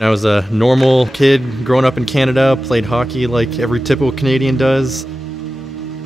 I was a normal kid growing up in Canada, played hockey like every typical Canadian does.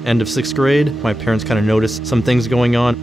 End of sixth grade, my parents kind of noticed some things going on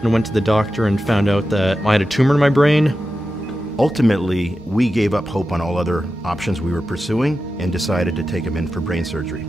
and went to the doctor and found out that I had a tumor in my brain. Ultimately, we gave up hope on all other options we were pursuing and decided to take him in for brain surgery.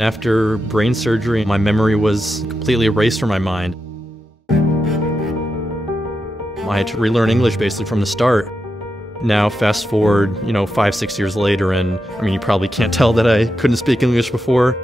After brain surgery, my memory was completely erased from my mind. I had to relearn English basically from the start. Now, fast forward, you know, five, six years later, and I mean, you probably can't tell that I couldn't speak English before.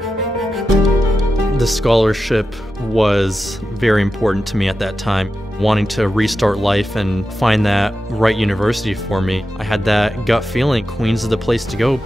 The scholarship was very important to me at that time. Wanting to restart life and find that right university for me, I had that gut feeling Queens is the place to go.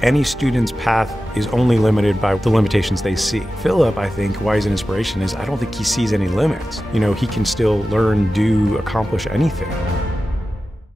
Any student's path is only limited by the limitations they see. Philip, I think, why he's an inspiration is I don't think he sees any limits. You know, he can still learn, do, accomplish anything.